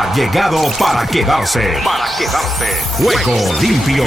ha llegado para quedarse. Para quedarse. Juego limpio.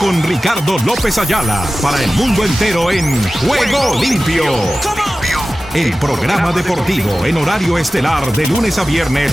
Con Ricardo López Ayala para el mundo entero en Juego limpio. El programa deportivo en horario estelar de lunes a viernes.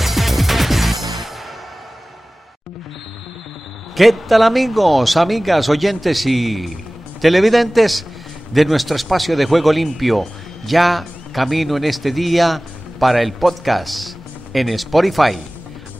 ¿Qué tal amigos, amigas, oyentes y televidentes de nuestro espacio de juego limpio? Ya camino en este día para el podcast en Spotify.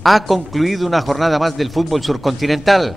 Ha concluido una jornada más del fútbol surcontinental.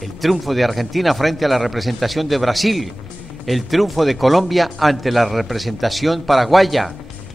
El triunfo de Argentina frente a la representación de Brasil. El triunfo de Colombia ante la representación paraguaya.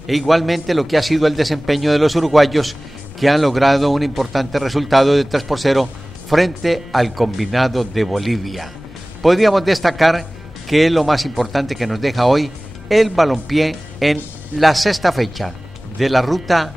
E igualmente lo que ha sido el desempeño de los uruguayos que han logrado un importante resultado de 3 por 0 frente al combinado de Bolivia. Podríamos destacar que es lo más importante que nos deja hoy el balompié en la sexta fecha de la ruta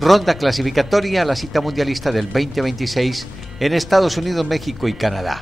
ronda clasificatoria a la cita mundialista del 2026 en Estados Unidos, México y Canadá.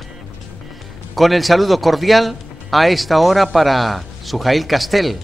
Con el saludo cordial a esta hora para Sujail Castel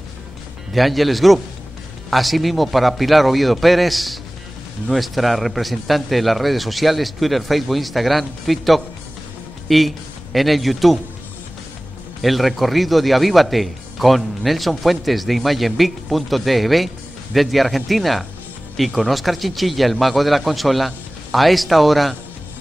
de Ángeles Group, asimismo para Pilar Oviedo Pérez, nuestra representante de las redes sociales, Twitter, Facebook, Instagram, TikTok y en el YouTube. El recorrido de Avívate con Nelson Fuentes de ImagenBig.tv desde Argentina y con Oscar Chinchilla, el mago de la consola, a esta hora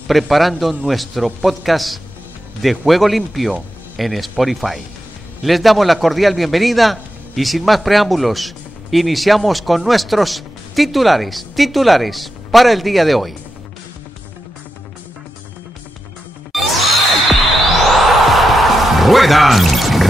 preparando nuestro podcast de Juego Limpio en Spotify. Les damos la cordial bienvenida y sin más preámbulos, iniciamos con nuestros titulares, titulares para el día de hoy. Ruedan,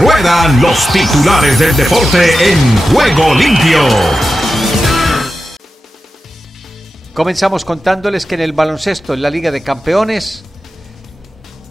ruedan los titulares del deporte en Juego Limpio. Comenzamos contándoles que en el baloncesto, en la Liga de Campeones,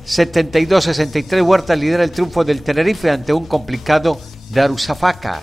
72-63 Huerta lidera el triunfo del Tenerife ante un complicado Darusafaka.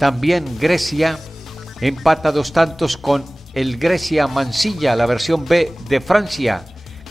También Grecia empata dos tantos con el Grecia Mansilla, la versión B de Francia.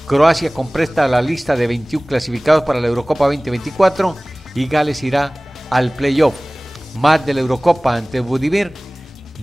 Croacia compresta la lista de 21 clasificados para la Eurocopa 2024 y Gales irá al playoff. Más de la Eurocopa ante Budimir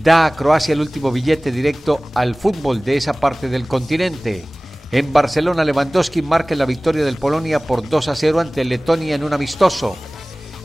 da a Croacia el último billete directo al fútbol de esa parte del continente. En Barcelona, Lewandowski marca la victoria del Polonia por 2 a 0 ante Letonia en un amistoso.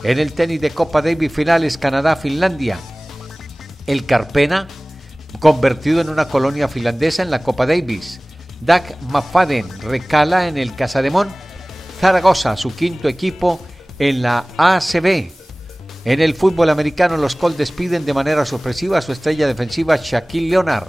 En el tenis de Copa Davis finales Canadá-Finlandia. El Carpena, convertido en una colonia finlandesa en la Copa Davis. Dak McFadden recala en el Casademón. Zaragoza, su quinto equipo en la ACB. En el fútbol americano, los Colts despiden de manera sorpresiva a su estrella defensiva Shaquille Leonard.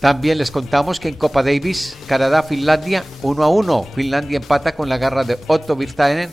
También les contamos que en Copa Davis, Canadá-Finlandia 1 a 1. Finlandia empata con la garra de Otto Virtanen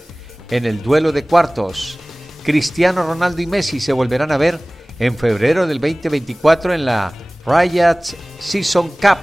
en el duelo de cuartos. Cristiano Ronaldo y Messi se volverán a ver en febrero del 2024 en la Riots Season Cup.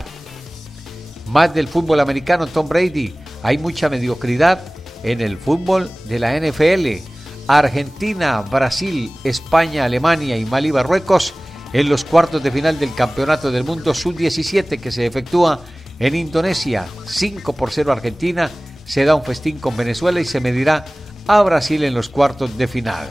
Más del fútbol americano, Tom Brady. Hay mucha mediocridad en el fútbol de la NFL. Argentina, Brasil, España, Alemania y Mali Marruecos en los cuartos de final del Campeonato del Mundo Sub-17 que se efectúa en Indonesia. 5 por 0 Argentina se da un festín con Venezuela y se medirá a Brasil en los cuartos de final.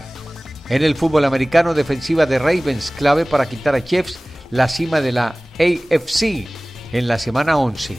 En el fútbol americano, defensiva de Ravens, clave para quitar a Chiefs la cima de la AFC en la semana 11.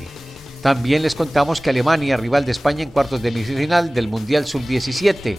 También les contamos que Alemania, rival de España en cuartos de semifinal del Mundial Sub-17,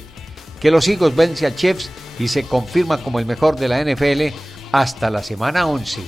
que los Eagles vence a Chiefs y se confirma como el mejor de la NFL hasta la semana 11.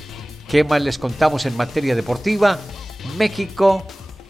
¿Qué más les contamos en materia deportiva? México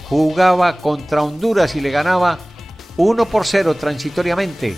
jugaba contra Honduras y le ganaba 1 por 0 transitoriamente.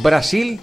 Brasil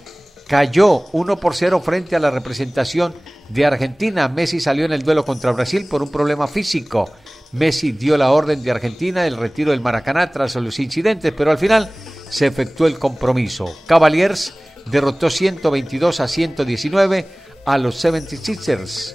cayó 1 por 0 frente a la representación de Argentina. Messi salió en el duelo contra Brasil por un problema físico. Messi dio la orden de Argentina del retiro del Maracaná tras los incidentes, pero al final se efectuó el compromiso. Cavaliers derrotó 122 a 119 a los 76ers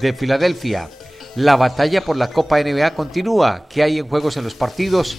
de Filadelfia. La batalla por la Copa NBA continúa. ¿Qué hay en juegos en los partidos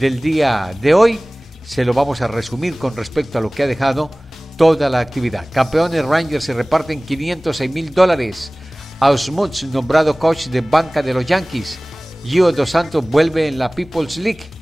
del día de hoy? Se lo vamos a resumir con respecto a lo que ha dejado toda la actividad. Campeones Rangers se reparten 506 mil dólares. Ausmuth, nombrado coach de banca de los Yankees. Gio Dos Santos vuelve en la People's League.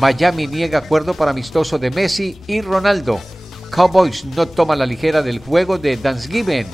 Miami niega acuerdo para amistoso de Messi y Ronaldo. Cowboys no toma la ligera del juego de Thanksgiving.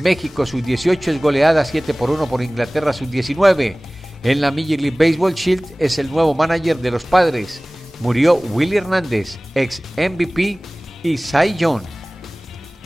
México sub-18 es goleada 7 por 1 por Inglaterra sub-19. En la Major League Baseball, Shield es el nuevo manager de los padres. Murió Willy Hernández, ex MVP y Cy Young.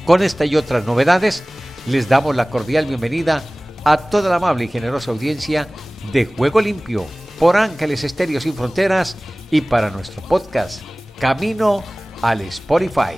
Con esta y otras novedades, les damos la cordial bienvenida a toda la amable y generosa audiencia de Juego Limpio por Ángeles Estéreo Sin Fronteras y para nuestro podcast Camino al Spotify.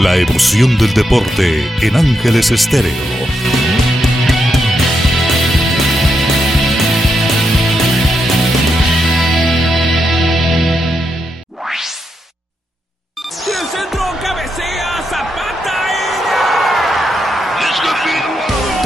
La emoción del deporte en Ángeles Estéreo.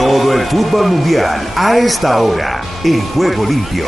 Todo el fútbol mundial a esta hora en Juego Limpio.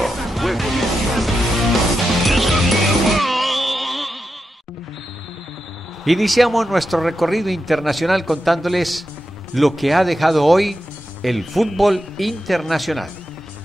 Iniciamos nuestro recorrido internacional contándoles lo que ha dejado hoy el fútbol internacional.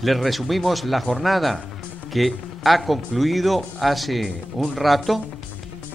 Les resumimos la jornada que ha concluido hace un rato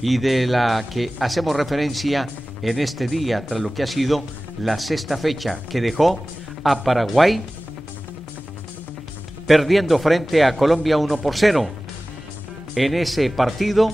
y de la que hacemos referencia en este día tras lo que ha sido la sexta fecha que dejó a Paraguay perdiendo frente a Colombia 1 por 0. En ese partido,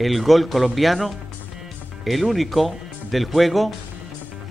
el gol colombiano el único del juego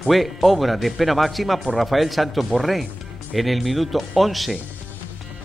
fue obra de pena máxima por Rafael Santos Borré en el minuto 11.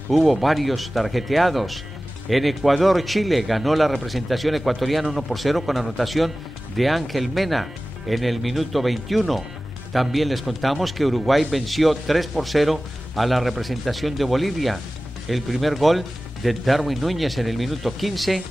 Hubo varios tarjeteados. En Ecuador, Chile ganó la representación ecuatoriana 1 por 0 con anotación de Ángel Mena en el minuto 21. También les contamos que Uruguay venció 3 por 0 a la representación de Bolivia. El primer gol de Darwin Núñez en el minuto 15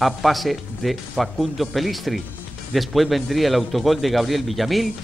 a pase de Facundo Pelistri. Después vendría el autogol de Gabriel Villamil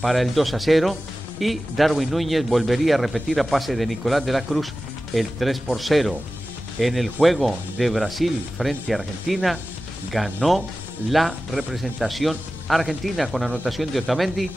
para el 2 a 0 y Darwin Núñez volvería a repetir a pase de Nicolás de la Cruz el 3 por 0. En el juego de Brasil frente a Argentina ganó la representación argentina con anotación de Otamendi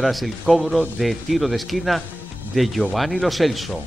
tras el cobro de tiro de esquina de Giovanni Lo Celso.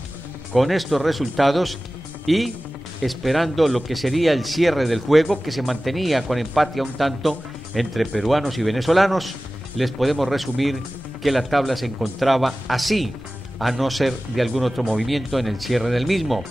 Con estos resultados y esperando lo que sería el cierre del juego que se mantenía con empate a un tanto entre peruanos y venezolanos, les podemos resumir que la tabla se encontraba así, a no ser de algún otro movimiento en el cierre del mismo.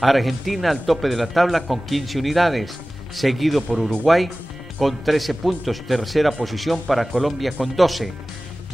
Argentina al tope de la tabla con 15 unidades, seguido por Uruguay con 13 puntos, tercera posición para Colombia con 12.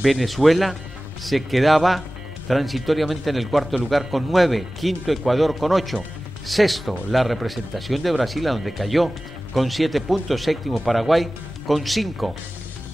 Venezuela se quedaba transitoriamente en el cuarto lugar con 9, quinto Ecuador con 8, sexto la representación de Brasil a donde cayó con 7 puntos, séptimo Paraguay con 5.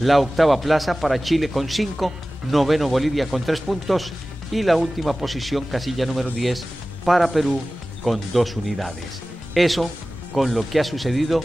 La octava plaza para Chile con 5, noveno Bolivia con 3 puntos y la última posición, casilla número 10, para Perú con 2 unidades. Eso con lo que ha sucedido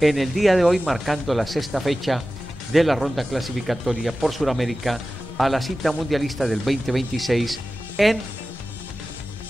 en el día de hoy, marcando la sexta fecha de la ronda clasificatoria por Sudamérica a la cita mundialista del 2026 en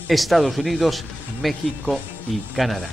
Estados Unidos, México y Canadá.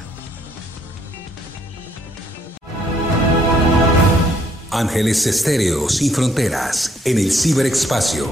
Ángeles Estéreo sin fronteras en el ciberespacio.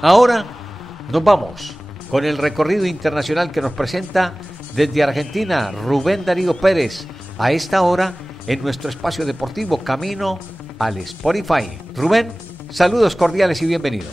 Ahora nos vamos con el recorrido internacional que nos presenta desde Argentina Rubén Darío Pérez a esta hora en nuestro espacio deportivo Camino al Spotify. Rubén, saludos cordiales y bienvenido.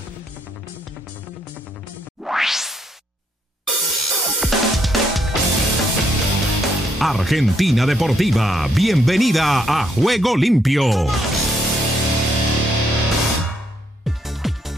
Argentina Deportiva, bienvenida a Juego Limpio.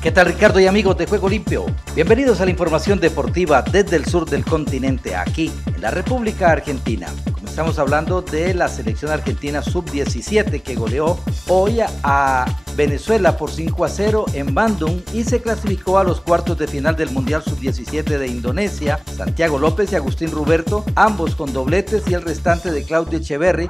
¿Qué tal Ricardo y amigos de Juego Limpio? Bienvenidos a la información deportiva desde el sur del continente, aquí en la República Argentina. Estamos hablando de la selección argentina sub-17 que goleó hoy a Venezuela por 5 a 0 en Bandung y se clasificó a los cuartos de final del Mundial sub-17 de Indonesia. Santiago López y Agustín Ruberto, ambos con dobletes y el restante de Claudio Echeverri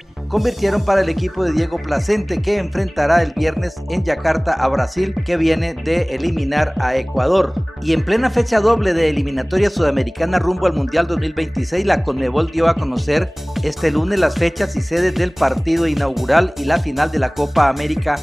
convirtieron para el equipo de Diego Placente que enfrentará el viernes en Yakarta a Brasil que viene de eliminar a Ecuador. Y en plena fecha doble de eliminatoria sudamericana rumbo al Mundial 2026, la Conmebol dio a conocer este lunes las fechas y sedes del partido inaugural y la final de la Copa América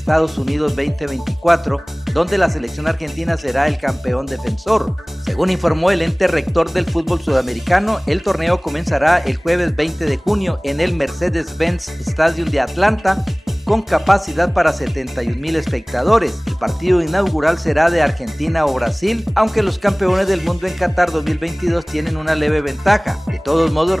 Estados Unidos 2024, donde la selección argentina será el campeón defensor. Según informó el ente rector del fútbol sudamericano, el torneo comenzará el jueves 20 de junio en el Mercedes-Benz Stadium de Atlanta con capacidad para 71 mil espectadores. El partido inaugural será de Argentina o Brasil, aunque los campeones del mundo en Qatar 2022 tienen una leve ventaja. De todos modos,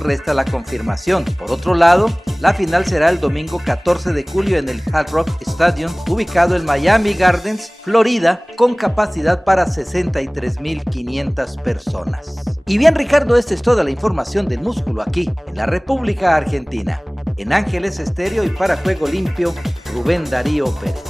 resta la confirmación. Por otro lado, la final será el domingo 14 de julio en el Hard Rock Stadium, ubicado en Miami Gardens, Florida, con capacidad para 63.500 personas. Y bien Ricardo, esta es toda la información del músculo aquí, en la República Argentina en Ángeles Estéreo y para Juego Limpio, Rubén Darío Pérez.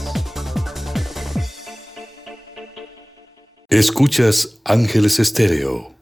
Escuchas Ángeles Estéreo.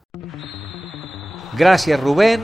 Gracias Rubén.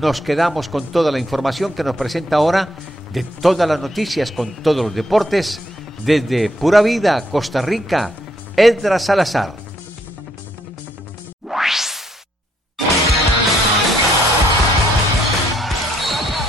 Nos quedamos con toda la información que nos presenta ahora de todas las noticias con todos los deportes desde Pura Vida, Costa Rica, Edra Salazar.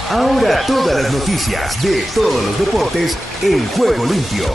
Ahora todas las noticias de todos los deportes en juego limpio.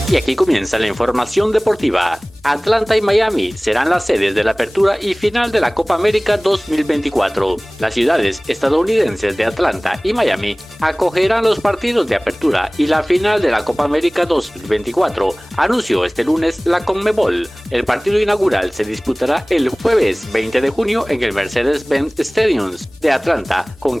Y aquí comienza la información deportiva. Atlanta y Miami serán las sedes de la apertura y final de la Copa América 2024. Las ciudades estadounidenses de Atlanta y Miami acogerán los partidos de apertura y la final de la Copa América 2024, anunció este lunes la Conmebol. El partido inaugural se disputará el jueves 20 de junio en el Mercedes-Benz Stadium de Atlanta, con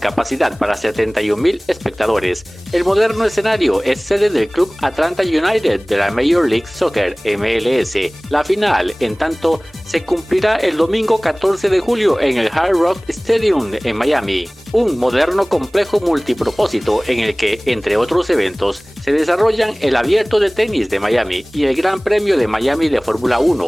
capacidad para 71 mil espectadores. El moderno escenario es sede del club Atlanta United de la Major League Soccer MLS la final, en tanto, se cumplirá el domingo 14 de julio en el Hard Rock Stadium en Miami, un moderno complejo multipropósito en el que, entre otros eventos, se desarrollan el Abierto de Tenis de Miami y el Gran Premio de Miami de Fórmula 1.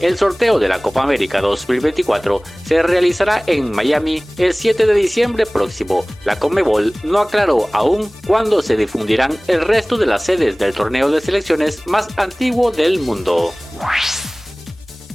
El sorteo de la Copa América 2024 se realizará en Miami el 7 de diciembre próximo. La Conmebol no aclaró aún cuándo se difundirán el resto de las sedes del torneo de selecciones más antiguo del mundo.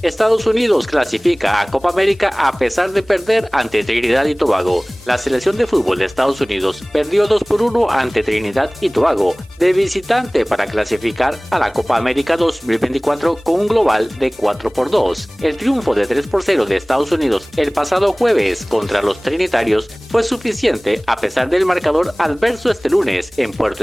Estados Unidos clasifica a Copa América a pesar de perder ante Trinidad y Tobago. La selección de fútbol de Estados Unidos perdió 2 por 1 ante Trinidad y Tobago de visitante para clasificar a la Copa América 2024 con un global de 4 por 2. El triunfo de 3 por 0 de Estados Unidos el pasado jueves contra los trinitarios fue suficiente a pesar del marcador adverso este lunes en Puerto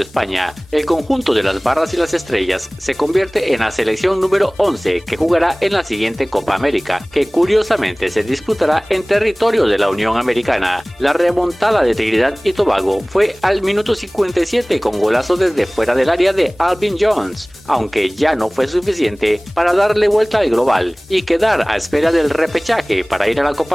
España. El conjunto de las barras y las estrellas se convierte en la selección número 11 que jugará en la siguiente Copa América, que curiosamente se disputará en territorio de la Unión Americana. La remontada de Trinidad y Tobago fue al minuto 57 con golazo desde fuera del área de Alvin Jones, aunque ya no fue suficiente para darle vuelta al global y quedar a espera del repechaje para ir a la Copa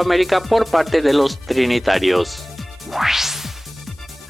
América por parte de los trinitarios.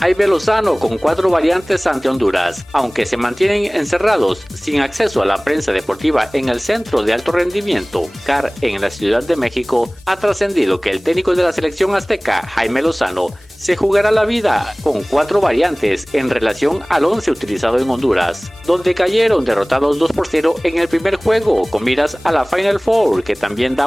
Jaime Lozano con cuatro variantes ante Honduras, aunque se mantienen encerrados sin acceso a la prensa deportiva en el Centro de Alto Rendimiento, CAR en la Ciudad de México, ha trascendido que el técnico de la selección azteca, Jaime Lozano, se jugará la vida con cuatro variantes en relación al 11 utilizado en Honduras, donde cayeron derrotados 2 por 0 en el primer juego con miras a la Final Four que también da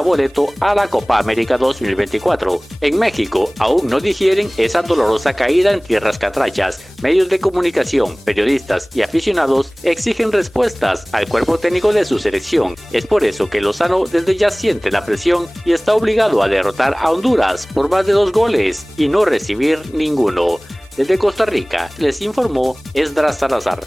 boleto a la Copa América 2024. En México aún no digieren esa dolorosa caída en tierras catrachas. Medios de comunicación, periodistas y aficionados exigen respuestas al cuerpo técnico de su selección. Es por eso que Lozano desde ya siente la presión y está obligado a derrotar a Honduras por más de dos goles y no recibir ninguno. Desde Costa Rica les informó Esdras Salazar.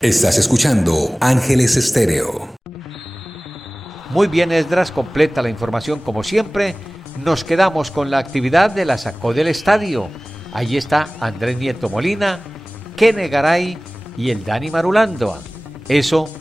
Estás escuchando Ángeles Estéreo. Muy bien, Esdras, completa la información como siempre. Nos quedamos con la actividad de la Sacó del Estadio. Allí está Andrés Nieto Molina, Kene Garay y el Dani Marulando. Eso,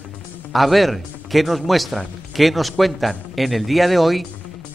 a ver qué nos muestran, qué nos cuentan en el día de hoy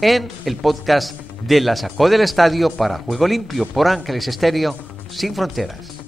en el podcast de la sacó del estadio para Juego Limpio por Ángeles Estéreo sin fronteras.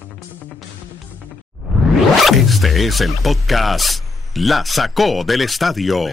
Este es el podcast La sacó del estadio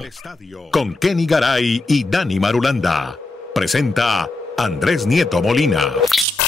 con Kenny Garay y Dani Marulanda. Presenta Andrés Nieto Molina.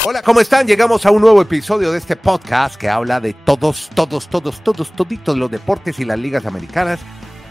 Hola, ¿cómo están? Llegamos a un nuevo episodio de este podcast que habla de todos, todos, todos, todos, toditos los deportes y las ligas americanas.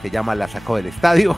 Se llama La sacó del estadio.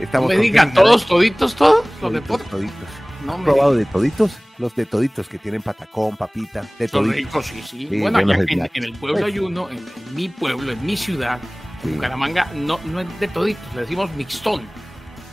Estamos me digan todos, toditos, todos los deportes. Toditos. No, probado de toditos? los de toditos que tienen patacón, papita, de Son toditos. ricos, sí, sí. Sí, bueno, en, en el pueblo hay uno, en, en mi pueblo, en mi ciudad, Sí. Bucaramanga, no, no es de toditos, le decimos mixtón.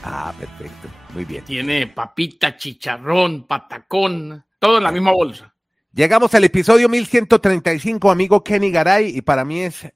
Ah, perfecto, muy bien. Tiene papita, chicharrón, patacón, todo en la misma bolsa. Llegamos al episodio 1135, amigo Kenny Garay, y para mí es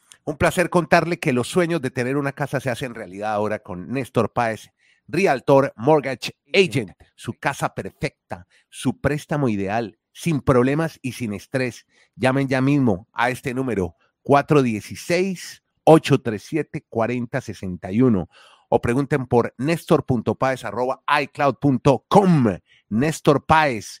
un placer contarle que los sueños de tener una casa se hacen realidad ahora con Néstor Páez, Realtor Mortgage Agent, su casa perfecta, su préstamo ideal, sin problemas y sin estrés. Llamen ya mismo a este número 416-837-4061 o pregunten por nestor.paez.icloud.com. Néstor Páez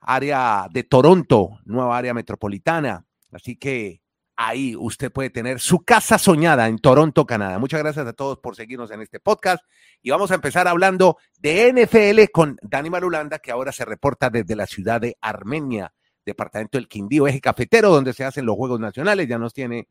área de Toronto, nueva área metropolitana. Así que ahí usted puede tener su casa soñada en Toronto, Canadá. Muchas gracias a todos por seguirnos en este podcast. Y vamos a empezar hablando de NFL con Dani Marulanda, que ahora se reporta desde la ciudad de Armenia, departamento del Quindío, eje cafetero, donde se hacen los Juegos Nacionales. Ya nos tiene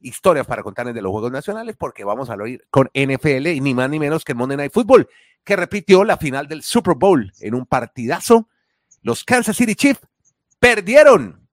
historias para contarles de los Juegos Nacionales, porque vamos a hablar con NFL y ni más ni menos que el Monday Night Football, que repitió la final del Super Bowl en un partidazo los Kansas City Chiefs perdieron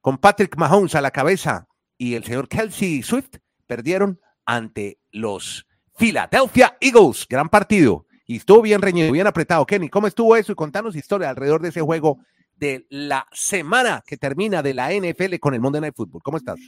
con Patrick Mahomes a la cabeza y el señor Kelsey Swift perdieron ante los Philadelphia Eagles. Gran partido. Y estuvo bien reñido, bien apretado. Kenny, ¿cómo estuvo eso? Y contanos historia alrededor de ese juego de la semana que termina de la NFL con el Monday Night Football. ¿Cómo estás?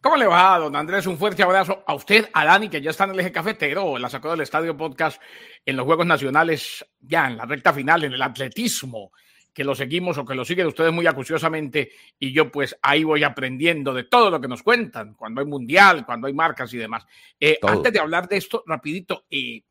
¿Cómo le va, don Andrés? Un fuerte abrazo a usted, a Dani, que ya está en el eje cafetero, la sacó del Estadio Podcast en los Juegos Nacionales, ya en la recta final, en el atletismo, que lo seguimos o que lo siguen ustedes muy acuciosamente, y yo pues ahí voy aprendiendo de todo lo que nos cuentan, cuando hay mundial, cuando hay marcas y demás. Eh, antes de hablar de esto, rapidito, eh,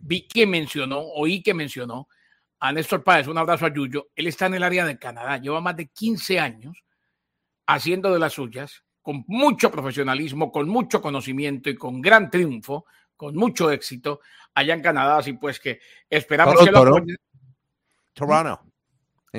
vi que mencionó, oí que mencionó a Néstor Páez, un abrazo a Yuyo, él está en el área de Canadá, lleva más de 15 años haciendo de las suyas, con mucho profesionalismo, con mucho conocimiento y con gran triunfo, con mucho éxito allá en Canadá, así pues que esperamos Toronto, que lo apoyen. Toronto.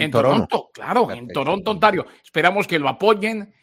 En, Toronto. claro, en Perfecto. Toronto, Ontario. Esperamos que lo apoyen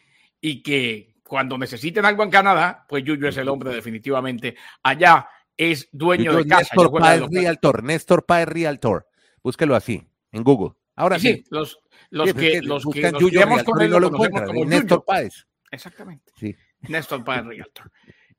y que cuando necesiten algo en Canadá, pues Yuyo es el hombre definitivamente. Allá es dueño de casa. Néstor Páez. Realtor, Néstor Páez Realtor. Búsquelo así, en Google. Ahora sí. Sí, los, los Sí, que, es que los que nos Yuyo Realtor con él no lo lo conocemos encuentran. como Néstor Yuyo. Páez. Exactamente. Sí. Néstor Páez Realtor.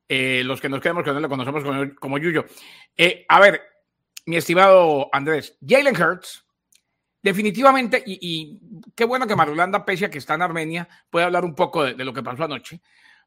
Eh, los que nos quedamos con él lo conocemos como, como Yuyo. Eh, a ver, mi estimado Andrés, Jalen Hurts, definitivamente, y, y qué bueno que Marulanda, pese a que está en Armenia, puede hablar un poco de, de lo que pasó anoche,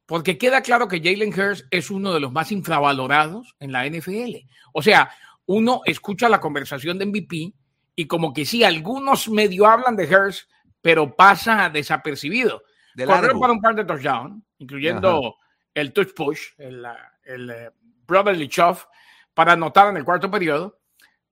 porque queda claro que Jalen Hurts es uno de los más infravalorados en la NFL. O sea, uno escucha la conversación de MVP y como que sí, algunos medio hablan de Hurts, pero pasa desapercibido. De para un par de touchdowns, incluyendo el touch push, el, ah, el, eh, brotherly shove, para anotar en el cuarto periodo.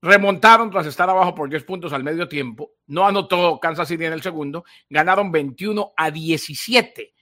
Remontaron tras estar abajo por 10 puntos al medio tiempo. No anotó Kansas City en el segundo. Ganaron 21 a 17.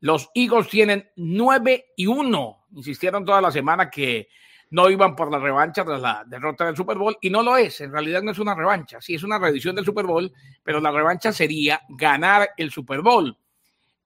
Los Eagles tienen 9 y 1. Insistieron toda la semana que no iban por la revancha tras la derrota del Super Bowl y no lo es. En realidad no es una revancha. Sí es una reedición del Super Bowl, pero la revancha sería ganar el Super Bowl.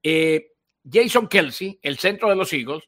Eh, Jason Kelsey, el centro de los Eagles,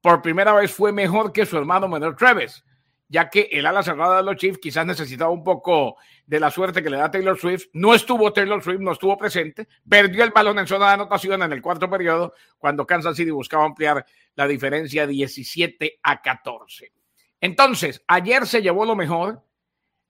por primera vez fue mejor que su hermano menor Travis, ya que el ala cerrada de los Chiefs quizás necesitaba un poco de la suerte que le da Taylor Swift. No estuvo Taylor Swift, no estuvo presente, perdió el balón en zona de anotación en el cuarto periodo cuando Kansas City buscaba ampliar la diferencia 17 a 14. Entonces, ayer se llevó lo mejor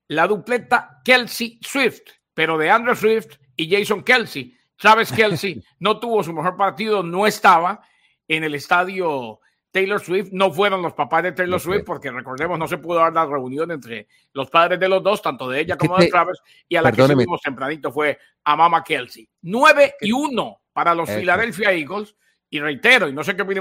la dupleta Kelsey Swift, pero de Andrew Swift y Jason Kelsey. Travis Kelsey no tuvo su mejor partido, no estaba en el estadio Taylor Swift, no fueron los papás de Taylor No. Swift, porque recordemos, no se pudo dar la reunión entre los padres de los dos, tanto de ella como de Travis, y a la perdóneme. que subimos tempranito fue a Mama Kelsey. 9 y 1 para los Eso. Philadelphia Eagles, y reitero, y no sé qué opina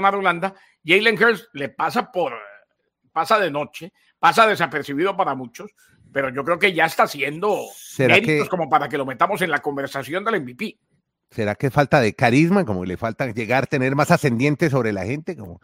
Marulanda, Jalen Hurts le pasa por, pasa de noche, pasa desapercibido para muchos, pero yo creo que ya está haciendo ¿Será méritos que- como para que lo metamos en la conversación del MVP. ¿Será que falta de carisma? Como le falta llegar, tener más ascendiente sobre la gente, como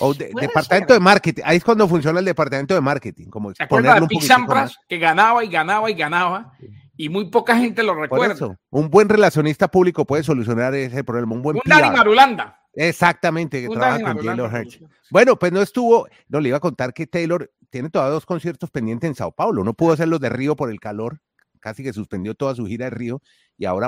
o de- departamento ser. de marketing. Ahí es cuando funciona el departamento de marketing, como ¿Se acuerda ponerle de Pete Sampras que ganaba y ganaba y ganaba y muy poca gente lo Por recuerda? eso, un buen relacionista público puede solucionar ese problema, un buen Un Dani. Marulanda. Exactamente, que Un trabaja Dani con Marulanda Taylor Hirsch. Bueno, pues no estuvo, no le iba a contar que Taylor tiene todavía dos conciertos pendientes en Sao Paulo, no pudo hacer los de Río por el calor, casi que suspendió toda su gira de Río y ahora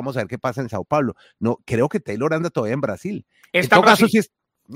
vamos a ver qué pasa en Sao Paulo. No, creo que Taylor anda todavía en Brasil. en todo caso, sí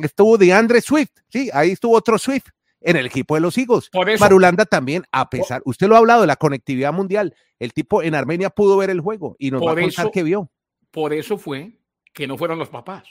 estuvo de Andre Swift, sí, ahí estuvo otro Swift en el equipo de los Higos. Marulanda también, a pesar, usted lo ha hablado de la conectividad mundial, el tipo en Armenia pudo ver el juego y nos va a contar que vio. Por eso fue que no fueron los papás.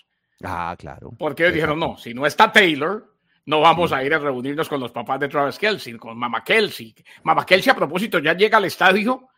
Ah, claro. Porque ellos dijeron, no, si no está Taylor, no vamos a ir a reunirnos con los papás de Travis Kelsey, con Mama Kelsey. Mama Kelsey, a propósito, ya llega al estadio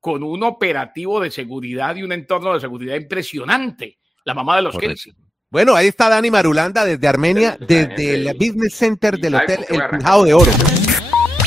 con un operativo de seguridad y un entorno de seguridad impresionante. La mamá de los Kelsey. Bueno, ahí está Dani Marulanda desde Armenia, desde el Business Center del Hotel El Pijao de Oro.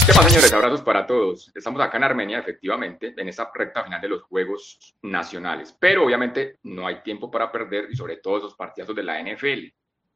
¿Qué pasa, señores? Abrazos para todos. Estamos acá en Armenia, efectivamente, en esa recta final de los Juegos Nacionales. Pero obviamente no hay tiempo para perder y sobre todo esos partidazos de la NFL.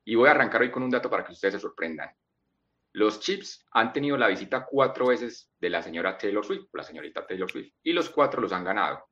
Y voy a arrancar hoy con un dato para que ustedes se sorprendan. Los Chips han tenido la visita cuatro veces de la señora Taylor Swift, la señorita Taylor Swift, y los cuatro los han ganado.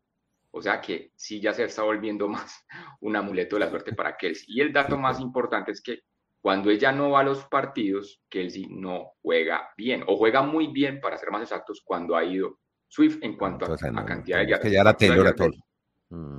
O sea que sí ya se está volviendo más un amuleto de la suerte para Kelsey. Y el dato más importante es que cuando ella no va a los partidos, Kelsey no juega bien, o juega muy bien, para ser más exactos, cuando ha ido Swift en cuanto a, cantidad de yardas. Que ya era Taylor a todo.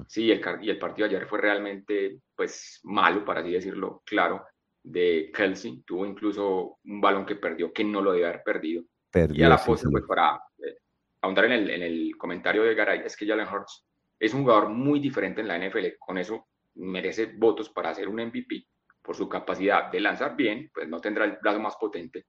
Sí, el, y el partido de ayer fue realmente pues malo, para así decirlo, claro, de Kelsey. Tuvo incluso un balón que perdió que no lo debe haber perdido. y a la postre, pues para eh, ahondar en el, en el, comentario de Garay, es que Jalen Hurts es un jugador muy diferente en la NFL. Con eso merece votos para hacer un MVP por su capacidad de lanzar bien, pues no tendrá el brazo más potente,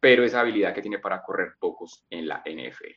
pero esa habilidad que tiene para correr pocos en la NFL.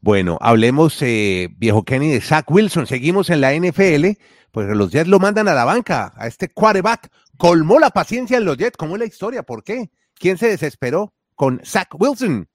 Bueno, hablemos, eh, viejo Kenny, de Zach Wilson. Seguimos en la NFL, pues los Jets lo mandan a la banca, a este quarterback. Colmó la paciencia en los Jets. ¿Cómo es la historia? ¿Por qué? ¿Quién se desesperó con Zach Wilson?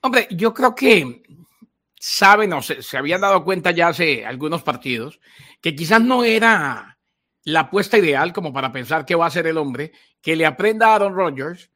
Hombre, yo creo que saben o se, se habían dado cuenta ya hace algunos partidos que quizás no era la apuesta ideal como para pensar que va a ser el hombre, que le aprenda a Aaron Rodgers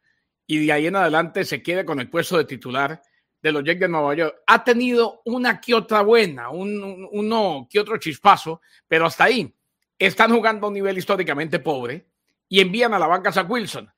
y de ahí en adelante se quede con el puesto de titular de los Jets de Nueva York. Ha tenido una que otra buena, un, uno que otro chispazo, pero hasta ahí. Están jugando a un nivel históricamente pobre y envían a la banca a Zach Wilson.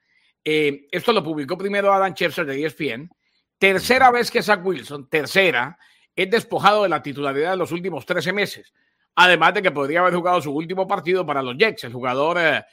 Eh, esto lo publicó primero Adam Schefter de ESPN. Tercera vez que Zach Wilson, tercera, es despojado de la titularidad de los últimos 13 meses. Además de que podría haber jugado su último partido para los Jets, el jugador eh,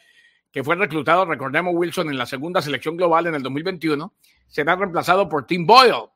que fue reclutado, recordemos Wilson, en la segunda selección global en el 2021, será reemplazado por Tim Boyle,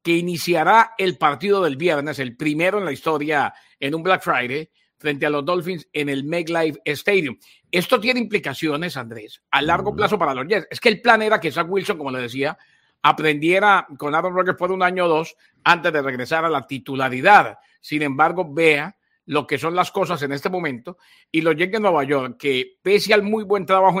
que iniciará el partido del viernes, el primero en la historia en un Black Friday, frente a los Dolphins en el MetLife Stadium. Esto tiene implicaciones, Andrés, a largo plazo para los Jets. Es que el plan era que Zach Wilson, como le decía, aprendiera con Aaron Rodgers por un año o dos antes de regresar a la titularidad. Sin embargo, vea lo que son las cosas en este momento y los Jets de Nueva York, que pese al muy buen trabajo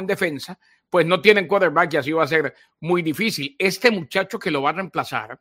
en defensa, pues no tienen quarterback y así va a ser muy difícil. Este muchacho que lo va a reemplazar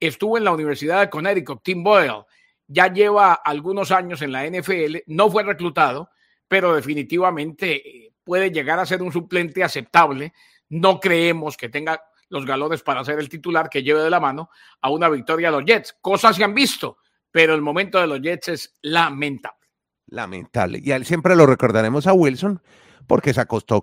estuvo en la Universidad de Connecticut, Tim Boyle, ya lleva algunos años en la NFL, no fue reclutado, pero definitivamente eh, puede llegar a ser un suplente aceptable. No creemos que tenga los galones para ser el titular que lleve de la mano a una victoria a los Jets. Cosas se han visto, pero el momento de los Jets es lamentable. Lamentable. Y siempre lo recordaremos a Wilson porque se acostó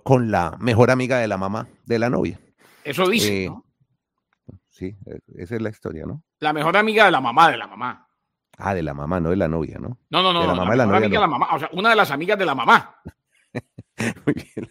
con la mejor amiga de la mamá de la novia. Eso dice. Eh, ¿no? Sí, e, esa es la historia, ¿no? La mejor amiga de la mamá de la mamá. Ah, de la mamá, no de la novia, ¿no? No, no, no. De la mamá de la novia. la mamá, o sea, una de las amigas de la mamá. Muy bien.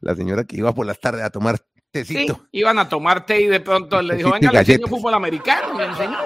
La señora que iba por las tardes a tomar tecito. Sí, iban a tomar té y de pronto le dijo, venga, le enseño fútbol americano. Le enseñó.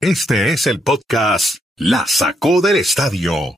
Este es el podcast La Sacó del Estadio.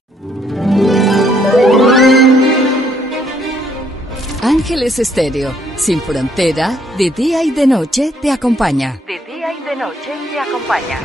Ángeles Estéreo, sin frontera, de día y de noche te acompaña. De día y de noche te acompaña.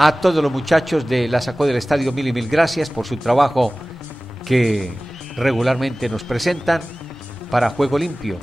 A todos los muchachos de La Sacó del Estadio, mil y mil gracias por su trabajo que regularmente nos presentan para Juego Limpio.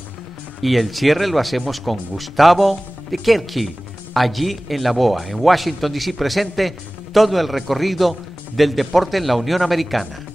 Y el cierre lo hacemos con Gustavo de Kerky allí en La Boa, en Washington, D.C., presente todo el recorrido del deporte en la Unión Americana.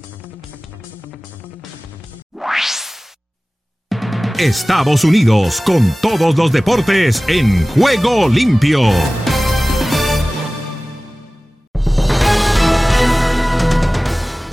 Estados Unidos con todos los deportes en juego limpio.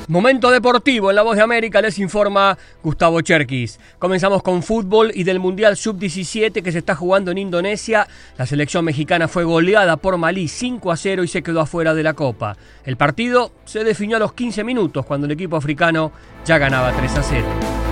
Momento deportivo en La Voz de América les informa Gustavo Cherkis. Comenzamos con fútbol y del Mundial Sub-17 que se está jugando en Indonesia. La selección mexicana fue goleada por Malí 5 a 0 y se quedó afuera de la Copa. El partido se definió a los 15 minutos cuando el equipo africano ya ganaba 3 a 0.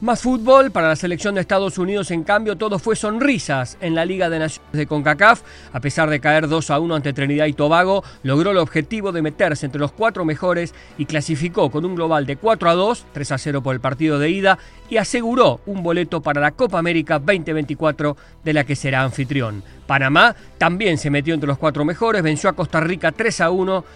Más fútbol para la selección de Estados Unidos, en cambio, todo fue sonrisas en la Liga de Naciones de CONCACAF. A pesar de caer 2 a 1 ante Trinidad y Tobago, logró el objetivo de meterse entre los cuatro mejores y clasificó con un global de 4 a 2, 3 a 0 por el partido de ida, y aseguró un boleto para la Copa América 2024 de la que será anfitrión. Panamá también se metió entre los cuatro mejores, venció a Costa Rica 3 a 1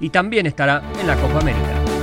y también estará en la Copa América.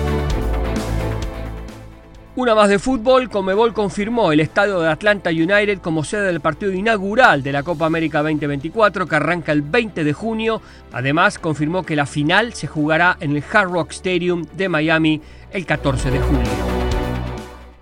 Una más de fútbol, Comebol confirmó el estadio de Atlanta United como sede del partido inaugural de la Copa América 2024 que arranca el 20 de junio. Además, confirmó que la final se jugará en el Hard Rock Stadium de Miami el 14 de julio.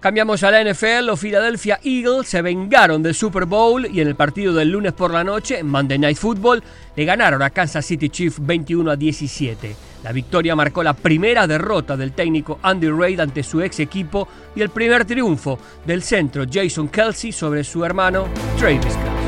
Cambiamos a la NFL, los Philadelphia Eagles se vengaron del Super Bowl y en el partido del lunes por la noche, Monday Night Football, le ganaron a Kansas City Chiefs 21 a 17. La victoria marcó la primera derrota del técnico Andy Reid ante su ex equipo y el primer triunfo del centro Jason Kelsey sobre su hermano Travis Kelsey.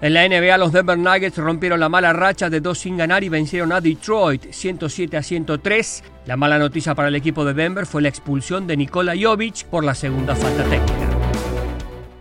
En la NBA, los Denver Nuggets rompieron la mala racha de dos sin ganar y vencieron a Detroit 107 a 103. La mala noticia para el equipo de Denver fue la expulsión de Nikola Jovic por la segunda falta técnica.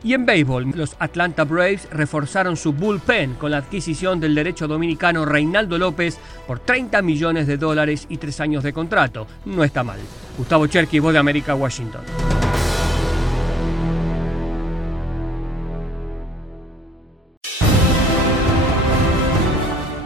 Y en béisbol, los Atlanta Braves reforzaron su bullpen con la adquisición del derecho dominicano Reinaldo López por 30 millones de dólares y tres años de contrato. No está mal. Gustavo Cherky, Voz de América, Washington.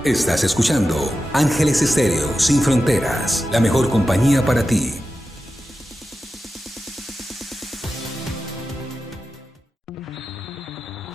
Estás escuchando Ángeles Estéreo Sin Fronteras, la mejor compañía para ti.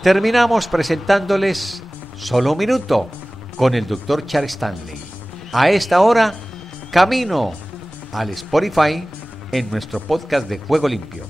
Terminamos presentándoles Solo un Minuto con el doctor Charles Stanley. A esta hora, camino al Spotify en nuestro podcast de Juego Limpio.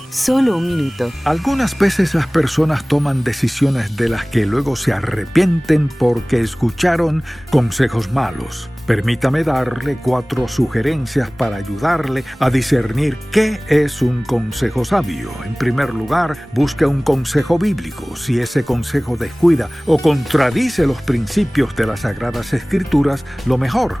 Solo un minuto. Algunas veces las personas toman decisiones de las que luego se arrepienten porque escucharon consejos malos. Permítame darle cuatro sugerencias para ayudarle a discernir qué es un consejo sabio. En primer lugar, busque un consejo bíblico. Si ese consejo descuida o contradice los principios de las Sagradas Escrituras, lo mejor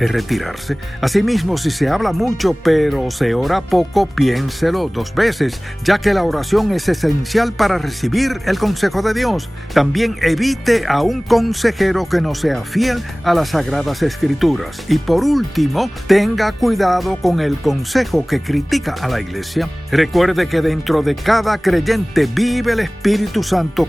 es retirarse. Asimismo, si se habla mucho pero se ora poco, piénselo dos veces, ya que la oración es esencial para recibir el consejo de Dios. También evite a un consejero que no sea fiel a las Sagradas Escrituras. Y por último, tenga cuidado con el consejo que critica a la iglesia. Recuerde que dentro de cada creyente vive el Espíritu Santo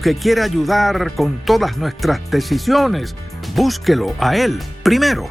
que quiere ayudar con todas nuestras decisiones. Búsquelo a Él primero.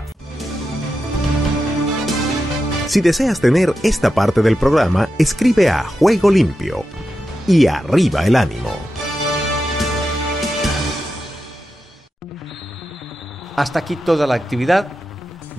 Si deseas tener esta parte del programa, escribe a Juego Limpio y arriba el ánimo. Hasta aquí toda la actividad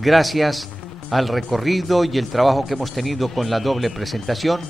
gracias al recorrido y el trabajo que hemos tenido con la doble presentación,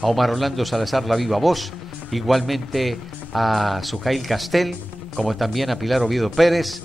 a Omar Orlando Salazar La Viva Voz, igualmente a Sujail Castel, como también a Pilar Oviedo Pérez,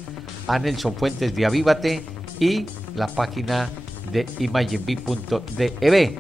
a Nelson Fuentes de Avívate y la página de imagenb.dev,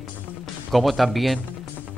como también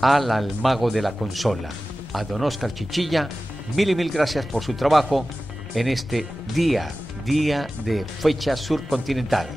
al, al mago de la consola, a don Oscar Chichilla, mil y mil gracias por su trabajo en este día, día de fecha surcontinental.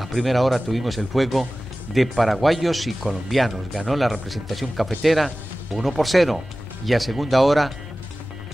A primera hora tuvimos el juego de paraguayos y colombianos. Ganó la representación cafetera 1 por 0. Y a segunda hora,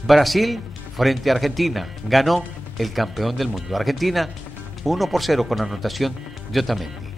Brasil frente a Argentina. Ganó el campeón del mundo. Argentina 1 por 0 con anotación de Otamendi.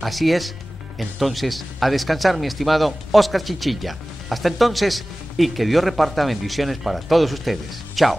Así es, entonces, a descansar mi estimado Oscar Chichilla. Hasta entonces y que Dios reparta bendiciones para todos ustedes. Chao.